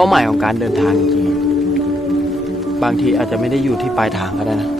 ป้าหมายของการเดินทางจริงๆบางทีอาจจะไม่ได้อยู่ที่ปลายทางก็ได้นะ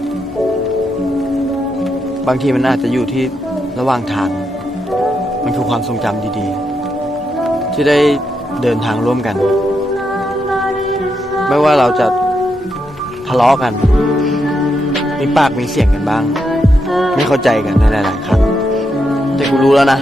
บางทีมันอาจจะอยู่ที่ระหว่างทาง มันคือความทรงจำดีๆ ที่ได้เดินทางร่วมกัน ไม่ว่าเราจะทะเลาะกัน มีปากมีเสียงกันบ้าง ไม่เข้าใจกันในหลายๆครั้งแต่กูรู้แล้วนะ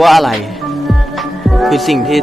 ว่าอะไร คือสิ่งที่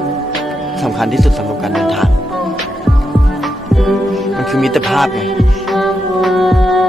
สำคัญที่สุดสำหรับการเดินทาง มันคือมิตรภาพไง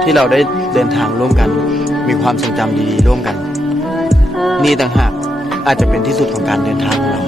ที่เราได้เดินทางร่วมกัน มีความทรงจำดีๆร่วมกัน นี่ต่างหากอาจจะเป็นที่สุดของการเดินทางของเรา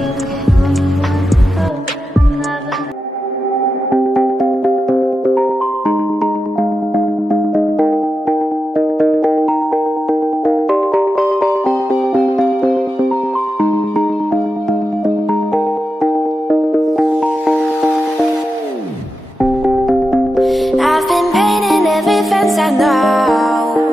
and I